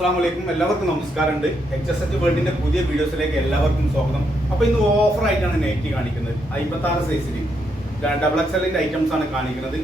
അസ്സാം വലൈക്കും എല്ലാവർക്കും നമസ്കാരമുണ്ട്. എച്ച് എസ് എച്ച് വേൾഡിന്റെ പുതിയ വീഡിയോസിലേക്ക് എല്ലാവർക്കും സ്വാഗതം. അപ്പൊ ഇന്ന് ഓഫർ ആയിട്ടാണ് നൈറ്റി കാണിക്കുന്നത്. അമ്പത്തി ആറ് സൈസിൽ ഡബിൾ എക്സലിന്റെ ഐറ്റംസ് ആണ് കാണിക്കുന്നത്.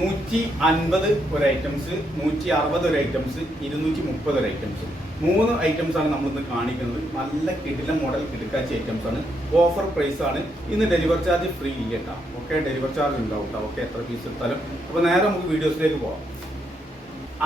നൂറ്റി അൻപത് ഒരു ഐറ്റംസ് നൂറ്റി അറുപത് ഒരു ഐറ്റംസ് ഇരുന്നൂറ്റി മുപ്പത് ഒരു ഐറ്റംസ് മൂന്ന് ഐറ്റംസ് ആണ് നമ്മളിന്ന് കാണിക്കുന്നത്. നല്ല കിടില മോഡൽ കിടക്കാച്ച ഐറ്റംസ് ആണ്. ഓഫർ പ്രൈസ് ആണ്. ഇന്ന് ഡെലിവർ ചാർജ് ഫ്രീ ഇല്ല കേട്ടോ. ഓക്കെ ഡെലിവർ ചാർജ് ഉണ്ടാവും കേട്ടോ. ഓക്കെ എത്ര പീസ് എടുത്താലും. അപ്പൊ നേരെ നമുക്ക് വീഡിയോസിലേക്ക് പോവാം.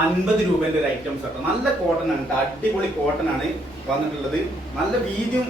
അൻപത് രൂപന്റെ ഒരു ഐറ്റംസ് ആണ് നല്ല കോട്ടൺ ആണ്. അടിപൊളി കോട്ടൺ ആണ് വന്നിട്ടുള്ളത്. നല്ല വീതിയും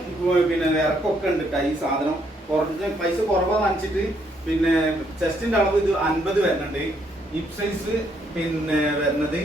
പിന്നെ ഇറക്കൊക്കെ ഉണ്ട് ഈ സാധനം. കുറച്ച് പൈസ കുറവാന്ന് വെച്ചിട്ട് പിന്നെ ചെസ്റ്റിന്റെ അളവ് ഇത് അൻപത് വരുന്നുണ്ട്. ഹിപ് സൈസ് പിന്നെ വരുന്നത്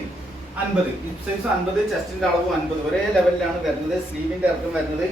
അൻപത്. ഹിപ് സൈസ് അൻപത് ചെസ്റ്റിന്റെ അളവ് അൻപത്. ഒരേ ലെവലിലാണ് വരുന്നത്. സ്ലീവിന്റെ ഇറക്കം വരുന്നത്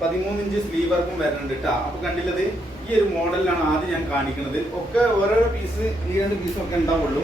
പതിമൂന്ന് ഇഞ്ച് സ്ലീവ് ഇറക്കം വരുന്നുണ്ട് കേട്ടോ അപ്പൊ കണ്ടില്ലത് ഈ ഒരു മോഡലിലാണ് ആദ്യം ഞാൻ കാണിക്കുന്നത് ഒക്കെ ഓരോ പീസ് ഈ രണ്ട് പീസും ഒക്കെ ഉണ്ടാവുള്ളൂ.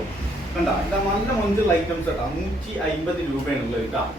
കണ്ട ഇതാ നല്ല മൊഞ്ചുള്ള ഐറ്റംസ് കേട്ടോ നൂറ്റി അമ്പത് രൂപയാണുള്ളത് കേട്ടോ.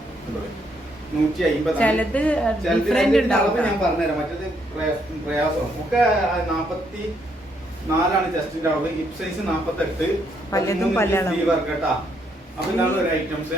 നൂറ്റി അമ്പത് ചിലത് ഞാൻ പറഞ്ഞുതരാം. മറ്റേത് പ്രയാ- പ്രയാസം. ഒക്കെ നാപ്പത്തി നാലാണ് ചെസ്റ്റിന്റെ അളവ്. ഹിപ് സൈസ് വർക്ക് കേട്ടാ. അപ്പൊ ഇതാണ് ഒരു ഐറ്റംസ്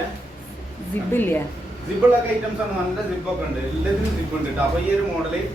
സിബിളൊക്കെ ഐറ്റംസ് ആണ്. നല്ല സിബ് ഒക്കെ ഉണ്ട്. എല്ലാത്തിനും സിബ് ഉണ്ട് കേട്ടോ. അപ്പൊ ഈ ഒരു മോഡൽ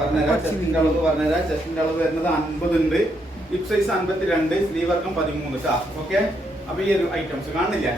പറഞ്ഞുതരാം. ചെസ്റ്റിന്റെ അളവ് പറഞ്ഞുതരാം. ചെസ്റ്റിന്റെ അളവ് വരുന്നത് അൻപത് ഉണ്ട് ഹിപ് സൈസ് അൻപത്തിരണ്ട്. വർക്കം പതിമൂന്ന് കേട്ടാ. ഓക്കെ? അപ്പൊ ഈ ഒരു ഐറ്റംസ് കാണുന്നില്ല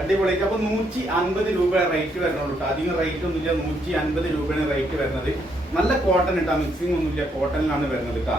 അടിപൊളി അപ്പൊ നൂറ്റി അൻപത് രൂപ റേറ്റ് വരണോട്ടോ കേട്ടോ അധികം റേറ്റ് ഒന്നുമില്ല നൂറ്റി അൻപത് രൂപയാണ് റേറ്റ് വരുന്നത്. നല്ല കോട്ടൺ ഇട്ടാ മിക്സിംഗ് ഒന്നുമില്ല കോട്ടണിലാണ് വരുന്നത് കേട്ടോ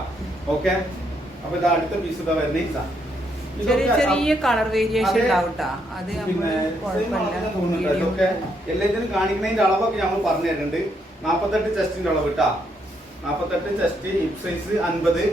ഓക്കെ അപ്പൊ ഇതാ അടുത്ത പീസ് ഇതാ വരുന്നത് ഇതാ. ചെറിയ കളർ വേരിയേഷൻ ഇതൊക്കെ എല്ലാത്തിനും കാണിക്കുന്നതിന്റെ അളവൊക്കെ നമ്മൾ പറഞ്ഞു തരുന്നുണ്ട്. നാപ്പത്തെട്ട് ചെസ്റ്റിന്റെ അളവ് ഇട്ടാ നാപ്പത്തെട്ട് ചെസ്റ്റ് ഹിപ് സൈസ് അൻപത്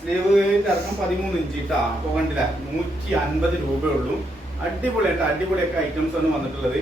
സ്ലീവ് ഇറക്കം പതിമൂന്ന് ഇഞ്ച് ഇട്ടാ അപ്പൊ കണ്ടില്ല നൂറ്റി അൻപത് രൂപയുള്ളൂ. അടിപൊളിയായിട്ട് അടിപൊളിയൊക്കെ ഐറ്റംസ് ആണ് വന്നിട്ടുള്ളത്.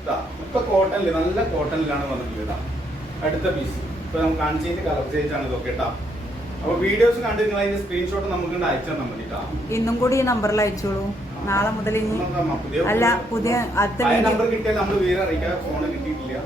ഇതാ ഇപ്പൊ കോട്ടണിൽ നല്ല കോട്ടണിലാണ് വന്നിട്ടുള്ളത് ഇതാ അടുത്ത പീസ് ഇപ്പൊ നമുക്ക് കാണിച്ചതിന്റെ കളർ ചേഞ്ച് ആണ് ഇതൊക്കെ കേട്ടാ അപ്പൊ വീഡിയോസ് കണ്ട് നിങ്ങൾ അതിന്റെ സ്ക്രീൻഷോട്ട് നമുക്ക് അയച്ചു തന്നാൽ മതി ഇന്നും കൂടി ഈ നമ്പറിൽ അയച്ചോളൂ. നാളെ മുതൽ ഇനി അല്ല പുതിയ അടുത്ത നമ്പർ കിട്ടിയാൽ നമ്മൾ വേറെ അറിയിക്കാം ഫോൺ കിട്ടിയിട്ടില്ല.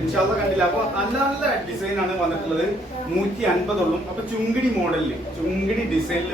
ഇൻഷാല്ല കണ്ടില്ല. അപ്പൊ നല്ല നല്ല ഡിസൈൻ ആണ് വന്നിട്ടുള്ളത്. നൂറ്റി അൻപതോളം അപ്പൊ ചുങ്കിടി മോഡലിൽ ചുങ്കിടി ഡിസൈനിൽ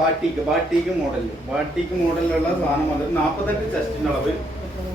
ബാട്ടിക് ബാട്ടിക് മോഡലിൽ ബാട്ടിക് മോഡലിലുള്ള സാധനം വന്നത് നാപ്പത്തെട്ട് ചെസ്റ്റിന്റെ അളവ്.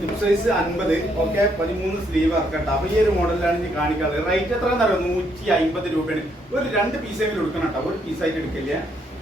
ഹിപ് സൈസ് അൻപത്. ഓക്കെ പതിമൂന്ന് സ്ലീവ് ഇറക്കട്ടെ അപ്പൊ ഈ ഒരു മോഡലിലാണ് ഇനി കാണിക്കാറ് റേറ്റ് എത്ര എന്നറിയാം നൂറ്റി അമ്പത് രൂപയാണ്. ഒരു രണ്ട് പീസെങ്കിലും എടുക്കണം കേട്ടോ. ഒരു പീസായിട്ട് എടുക്കില്ല.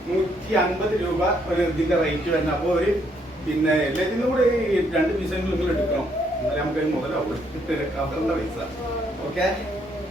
നൂറ്റി അൻപത് രൂപ ഒരു ഇതിന്റെ റേറ്റ് വരുന്നത്. അപ്പൊ ഒരു പിന്നെ എല്ലാത്തിനും കൂടെ രണ്ട് പീസെങ്കിലും നിങ്ങൾ എടുക്കണം. എന്നാലേ നമുക്ക് അത് മുതലാവുള്ളൂ കവറിന്റെ പൈസ. ഓക്കെ?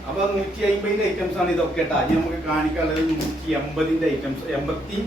അപ്പൊ നൂറ്റി അമ്പതിന്റെ ഐറ്റംസ് ആണ് ഇതൊക്കെ കേട്ടോ. ഇനി നമുക്ക് കാണിക്കാനുള്ളത് നൂറ്റി എൺപതിന്റെ ഐറ്റംസ് എൺപത്തി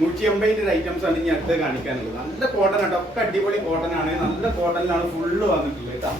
നൂറ്റി എൺപതിന്റെ ഐറ്റംസ് ആണ് ഇനി അടുത്ത് കാണിക്കാനുള്ളത്. നല്ല കോട്ടൺ കേട്ടോ. ഒക്കെ അടിപൊളി കോട്ടൺ ആണ്. നല്ല കോട്ടണിലാണ് ഫുള്ള് വന്നിട്ടുള്ളത് കേട്ടോ.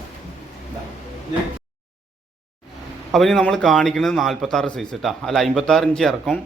അപ്പൊ ഇനി നമ്മൾ കാണിക്കുന്നത് നാല്പത്തി ആറ് സൈസ് കേട്ടോ അല്ല അമ്പത്തി ആറ് ഇഞ്ച് ഇറക്കും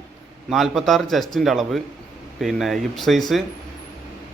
നാൽപ്പത്തി ആറ് ചെസ്റ്റിന്റെ അളവ് പിന്നെ ഹിപ് സൈസ്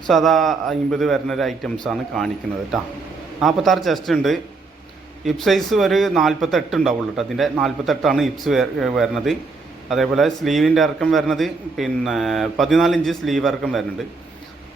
സാധാ അമ്പത് വരുന്ന ഒരു ഐറ്റംസ് ആണ് കാണിക്കുന്നത് കേട്ടോ നാൽപ്പത്താറ് ചെസ്റ്റ് ഉണ്ട്. ഹിപ് സൈസ് ഒരു നാൽപ്പത്തെട്ട് ഉണ്ടാവുള്ളൂ കേട്ടോ അതിന്റെ നാൽപ്പത്തെട്ടാണ് ഹിപ്സ് വരുന്നത്. അതേപോലെ സ്ലീവിന്റെ ഇറക്കം വരുന്നത് പിന്നെ പതിനാല് ഇഞ്ച് സ്ലീവ് ഇറക്കം വരുന്നുണ്ട്.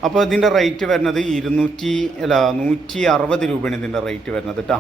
അപ്പോൾ ഇതിന്റെ റേറ്റ് വരുന്നത് ഇരുന്നൂറ്റി അല്ല നൂറ്റി അറുപത് രൂപയാണ് ഇതിന്റെ റേറ്റ് വരുന്നത് കേട്ടോ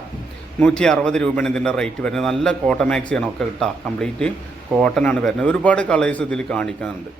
നൂറ്റി അറുപത് രൂപയാണ് ഇതിന്റെ റേറ്റ് വരുന്നത്. നല്ല കോട്ടൺ മാക്സിയാണ് ഒക്കെ കേട്ടോ കംപ്ലീറ്റ് കോട്ടൺ ആണ് വരുന്നത്. ഒരുപാട് കളേഴ്സ് ഇതിൽ കാണിക്കുന്നുണ്ട്.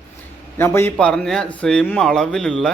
ഞാൻ ഇപ്പോൾ ഈ പറഞ്ഞ സെയിം അളവിലുള്ള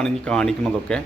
ആണ് ഇനി കാണിക്കുന്നതൊക്കെ.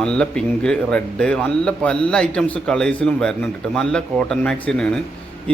നല്ല പിങ്ക് റെഡ് നല്ല പല ഐറ്റംസ് കളേഴ്സിലും വരുന്നുണ്ട് കേട്ടോ നല്ല കോട്ടൺ മാക്സിനാണ്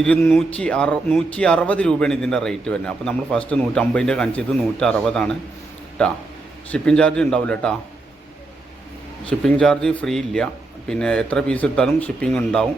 ഇരുന്നൂറ്റി അറു നൂറ്റി അറുപത് രൂപയാണ് ഇതിന്റെ റേറ്റ് വരുന്നത്. അപ്പോൾ നമ്മൾ ഫസ്റ്റ് നൂറ്റമ്പതിന്റെ കാണിച്ചത് നൂറ്ററുപതാണ് കേട്ടോ ഷിപ്പിംഗ് ചാർജ് ഉണ്ടാവില്ല കേട്ടോ ഷിപ്പിംഗ് ചാർജ് ഫ്രീ ഇല്ല. പിന്നെ എത്ര പീസ് എടുത്താലും ഷിപ്പിംഗ് ഉണ്ടാവും.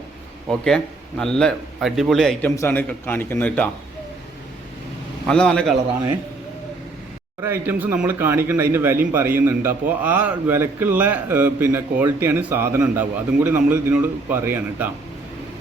ഓക്കെ നല്ല അടിപൊളി ഐറ്റംസാണ് കാണിക്കുന്നത് കേട്ടോ നല്ല നല്ല കളറാണ് ഓരോ ഐറ്റംസ് നമ്മൾ കാണിക്കേണ്ട അതിന്റെ വിലയും പറയുന്നുണ്ട്. അപ്പോൾ ആ വിലക്കുള്ള പിന്നെ ക്വാളിറ്റിയാണ് സാധനം ഉണ്ടാവുക. അതും കൂടി നമ്മൾ ഇതിനോട് പറയാണ് കേട്ടോ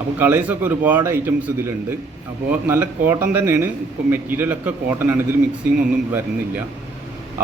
അപ്പോൾ കളേഴ്സൊക്കെ ഒരുപാട് ഐറ്റംസ് ഇതിലുണ്ട്. അപ്പോൾ നല്ല കോട്ടൺ തന്നെയാണ്. ഇപ്പോൾ മെറ്റീരിയലൊക്കെ കോട്ടൺ ആണ്. ഇതിൽ മിക്സിങ് ഒന്നും വരുന്നില്ല.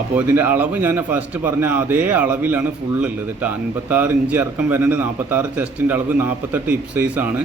അപ്പോൾ ഇതിന്റെ അളവ് ഞാൻ ഫസ്റ്റ് പറഞ്ഞ അതേ അളവിലാണ് ഫുൾ ഉള്ളത് കേട്ടോ അൻപത്താറ് ഇഞ്ച് ഇറക്കം വരുന്നുണ്ട് നാൽപ്പത്താറ് ചെസ്റ്റിന്റെ അളവ് നാൽപ്പത്തെട്ട് ഹിപ് സൈസ് ആണ്.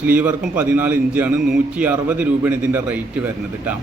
സ്ലീവ് വർക്കും പതിനാല് ഇഞ്ചാണ് നൂറ്റി അറുപത് രൂപയാണ് ഇതിന്റെ റേറ്റ് വരുന്നത് കേട്ടോ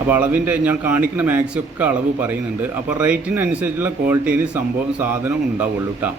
അപ്പോൾ അളവിന്റെ ഞാൻ കാണിക്കുന്ന മാക്സി ഒക്കെ അളവ് പറയുന്നുണ്ട്. അപ്പോൾ റേറ്റിനനുസരിച്ചുള്ള ക്വാളിറ്റിയിൽ സംഭവം സാധനം ഉണ്ടാവുള്ളൂ കേട്ടോ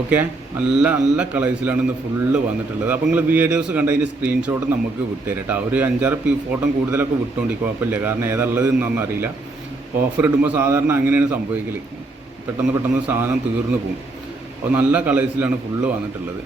ഓക്കെ നല്ല നല്ല കളേഴ്സിലാണ് ഇന്ന് ഫുള്ള് വന്നിട്ടുള്ളത്. അപ്പോൾ നിങ്ങൾ വീഡിയോസ് കണ്ട് അതിന്റെ സ്ക്രീൻഷോട്ട് നമുക്ക് വിട്ടുതരാം കേട്ടോ ഒരു അഞ്ചാറ് പി ഫോട്ടോ കൂടുതലൊക്കെ വിട്ടുകൊണ്ട് കുഴപ്പമില്ല. കാരണം ഏതുള്ളത് എന്നൊന്നും അറിയില്ല. ഓഫർ ഇടുമ്പോൾ സാധാരണ അങ്ങനെയാണ് സംഭവിക്കൽ പെട്ടെന്ന് പെട്ടെന്ന് സാധനം തീർന്നു പോകും. അപ്പോൾ നല്ല കളേഴ്സിലാണ് ഫുള്ള് വന്നിട്ടുള്ളത്.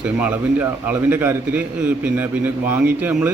സെയിം അളവിന്റെ അളവിന്റെ കാര്യത്തിൽ പിന്നെ പിന്നെ വാങ്ങിയിട്ട് നമ്മൾ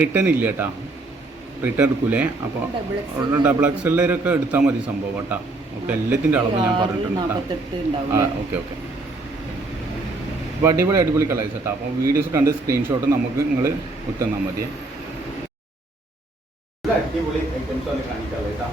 റിട്ടേൺ ഇല്ല കേട്ടാ റിട്ടേൺ എടുക്കൂലേ? അപ്പോൾ ഡബിൾ എക്സലിലൊക്കെ എടുത്താൽ മതി സംഭവം കേട്ടാ. ഓക്കെ എല്ലാത്തിന്റെ അളവ് ഞാൻ പറഞ്ഞിട്ടുണ്ട് ആ ഓക്കെ ഓക്കെ. അപ്പോൾ അടിപൊളി അടിപൊളി കളേഴ്സ് കേട്ടോ അപ്പോൾ വീഡിയോസ് കണ്ട് സ്ക്രീൻഷോട്ട് നമുക്ക് നിങ്ങൾ വിട്ടുതന്നാൽ മതിയേ. അടിപൊളി ഐറ്റംസ് ആണ് കാണിക്കാറ് കേട്ടോ.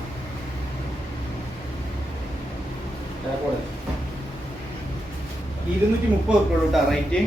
ഇരുന്നൂറ്റി മുപ്പത് ഉള്ളൂ കേട്ടോ റേറ്റ്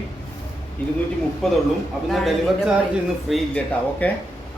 ഇരുന്നൂറ്റി മുപ്പതുള്ളൂ അപ്പൊ ഡെലിവറി ചാർജ്. ഇന്ന് ഫ്രീ ഇല്ല കേട്ടോ. ഓക്കെ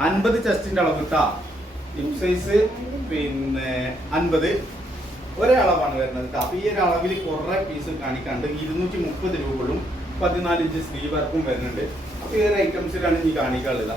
അൻപത് ചെസ്റ്റിന്റെ അളവ് കിട്ടാ ഹിപ് സൈസ് പിന്നെ അൻപത്. ഒരേ അളവാണ് വരുന്നത് കേട്ടോ അപ്പൊ ഈ ഒരു അളവിൽ കുറെ പീസ് കാണിക്കാണ്ട് ഇരുന്നൂറ്റി മുപ്പത് രൂപകളും പതിനാല് ഇഞ്ച് സ്ലീവ് വർക്കും വരുന്നുണ്ട്. അപ്പൊ ഈ ഒരു ഐറ്റംസിലാണ് ഇനി കാണിക്കാനുള്ളത്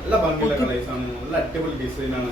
നല്ല ഭംഗിയുള്ള കളേഴ്സ് ആണ്. നല്ല അടിപൊളി ഡിസൈൻ ആണ്.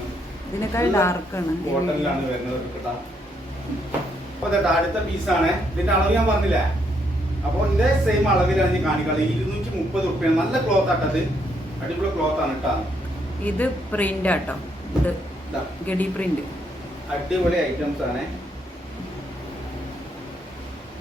കോട്ടണിലാണ് വരുന്നത് കേട്ടാ അപ്പൊ അടുത്ത അടുത്ത ആണ്. ഇതിന്റെ അളവ് ഞാൻ പറഞ്ഞില്ലേ? അപ്പൊ ഇതേ സെയിം അളവിലാണ് ഞാൻ കാണിക്കാറ് ഇരുന്നൂറ്റി മുപ്പത് റുപ്യാണ് നല്ല ക്ലോത്ത് ആട്ടത്. അടിപൊളി ക്ലോത്ത് ആണ് കേട്ടോ ഇത് പ്രിന്റ് ആട്ടോ ഇത് ഗഡി പ്രിന്റ് അടിപൊളി ഐറ്റംസ് ആണ്.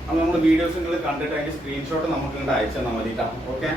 അപ്പൊ നമ്മുടെ വീഡിയോസ് നിങ്ങൾ കണ്ടിട്ട് അതിന്റെ സ്ക്രീൻഷോട്ട് നമുക്ക് ഇങ്ങോട്ട് അയച്ചു തന്നാൽ മതി കേട്ടോ ഓക്കെ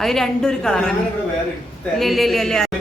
അത് രണ്ടൊരു കളറാണ്.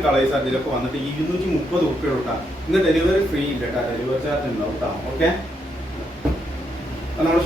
കളേഴ്സ് അതിലൊക്കെ വന്നിട്ട് ഇരുന്നൂറ്റി മുപ്പത് ഉറുപ്പ്യ കേട്ടാ ഇന്ന് ഡെലിവറി ഫ്രീ ഇല്ല ഡെലിവറി ചാർജ് ഉണ്ടാവും ഓക്കെ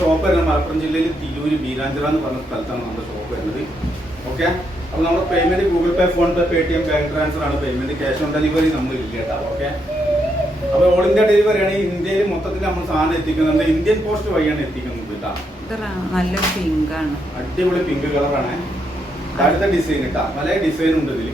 ഷോപ്പ് വരുന്നത് മലപ്പുറം ജില്ലയിൽ തിരൂര് ബീരാഞ്ചിറ എന്ന് പറഞ്ഞ സ്ഥലത്താണ് നമ്മുടെ ഷോപ്പ് വരുന്നത്. ഓക്കെ അപ്പോൾ നമ്മുടെ payment Google Pay PhonePe Paytm bank transfer ആണ് പേയ്മെന്റ് ക്യാഷ് ഓൺ ഡെലിവറി നമ്മൾ ഇല്ല കേട്ടോ ഓക്കെ അപ്പൊ ഓൾ ഇന്ത്യ ഡെലിവറി ആണ്. ഇന്ത്യയിൽ മൊത്തത്തിൽ നമ്മൾ സാധനം എത്തിക്കുന്നുണ്ട് ഇന്ത്യൻ പോസ്റ്റ് വഴിയാണ് എത്തിക്കുന്നത് കേട്ടോ. നല്ല പിങ്ക് ആണ്. അടിപൊളി പിങ്ക് കളറാണ് അടുത്ത ഡിസൈൻ ഇട്ടാ നല്ല ഡിസൈൻ ഉണ്ട് ഇതിൽ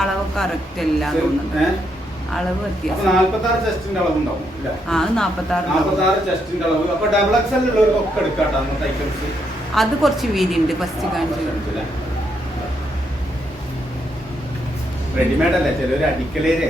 അളവ് കറക്റ്റ് അല്ല തോന്നുന്നുണ്ട് ഏഹ് അളവ് വ്യത്യാസം ആ അത് നാപ്പത്തി ആറ് നാൽപ്പത്തി ആറ് ചെസ്റ്റിന്റെ അളവ്. അപ്പൊ ഡബിൾ എക്സൽ ഉള്ളവർക്കൊക്കെ എടുക്കാട്ടോ അന്നത്തെ അത് കുറച്ച് വീതി ഉണ്ട് ഫസ്റ്റ് കാണിച്ചു റെഡിമെയ്ഡ് അല്ലേ? അടിക്കലേരെ.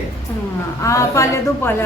പലതും പല.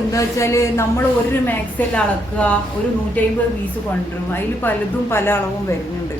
എന്താ വെച്ചാൽ നമ്മൾ ഒരു മാക്സിൽ അളക്കുക ഒരു നൂറ്റി അമ്പത് പീസ് കൊണ്ടുവരും. അതിൽ പലതും പല അളവും വരുന്നുണ്ട്.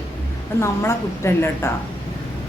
നമ്മളെ കുറ്റല്ല കേട്ടാ.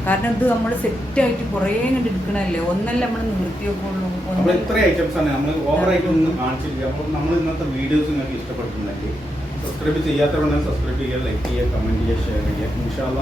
കാരണം ഇത് നമ്മൾ സെറ്റ് ആയിട്ട് കുറേ കണ്ട് എടുക്കണല്ലേ? ഒന്നല്ല നമ്മൾ നിർത്തി വെക്കുള്ളൂ. ഇത്ര ഐറ്റംസ് ആണ്. നമ്മൾ ഒന്നും കാണിച്ചില്ല അപ്പോൾ നമ്മൾ ഇന്നത്തെ വീഡിയോസ് നിങ്ങൾക്ക് ഇഷ്ടപ്പെട്ടിട്ടുണ്ടെങ്കിൽ സബ്സ്ക്രൈബ് ചെയ്യാത്തവരുണ്ടെങ്കിൽ സബ്സ്ക്രൈബ് ചെയ്യുക ലൈക്ക് ചെയ്യുക കമന്റ് ചെയ്യുക ഷെയർ ചെയ്യുക. ഇൻഷാല്ല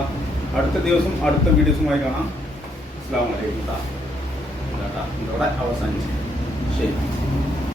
അടുത്ത ദിവസം അടുത്ത വീഡിയോസുമായി കാണാം. അസ്സാം വലൈക്കും ഇതോടെ അവസാനിച്ചു. ശരി.